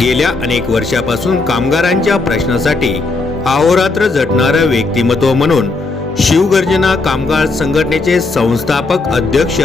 गेल्या अनेक वर्षापासून कामगारांच्या प्रश्नासाठी अहोरात्र झटणारं व्यक्तिमत्व म्हणून शिवगर्जना कामगार संघटनेचे संस्थापक अध्यक्ष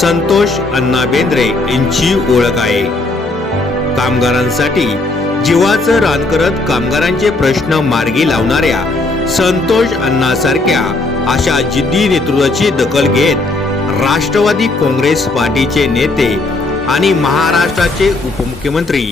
संतोष अण्णा बेंद्रे यांची ओळख आहे. कामगारांसाठी जीवाचं रान करत कामगारांचे प्रश्न मार्गी लावणाऱ्या संतोष अण्णासारख्या अशा जिद्दी नेतृत्वाची दखल घेत राष्ट्रवादी काँग्रेस पार्टीचे नेते आणि महाराष्ट्राचे उपमुख्यमंत्री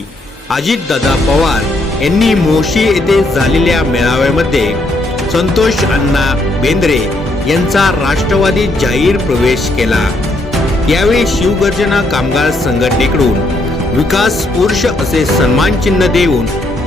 अजितदादा पवार यांनी मोशी येथे झालेल्या मेळाव्यामध्ये संतोष अण्णा बेंद्रे यांचा राष्ट्रवादी जाहीर प्रवेश केला. यावेळी शिवगर्जना कामगार संघटनेकडून विकास पुरुष असे सन्मान चिन्ह देऊन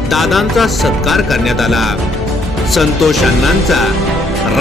दादांचा सत्कार करण्यात आला. संतोष अण्णांचा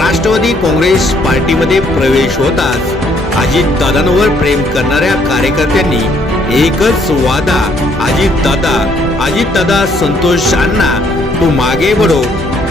राष्ट्रवादी काँग्रेस पार्टीमध्ये प्रवेश होताच अजित दादांवर प्रेम करणाऱ्या कार्यकर्त्यांनी एकच वादा. अजित दादा अजित दादा संतोष अण्णा तू मागे बढो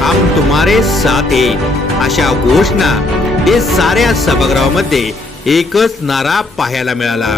हम तुम्हारे साथ अशा घोषणा हे साऱ्या सभागृहामध्ये एकच नारा पाहायला मिळाला.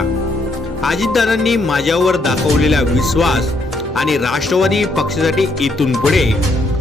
अजितदादांनी माझ्यावर दाखवलेला विश्वास आणि राष्ट्रवादी पक्षासाठी इथून पुढे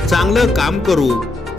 चांगलं काम करू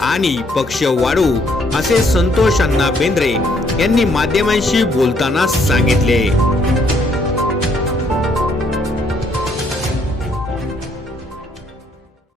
आणि पक्ष वाढू असे संतोष अण्णा बेंद्रे यांनी माध्यमांशी बोलताना सांगितले.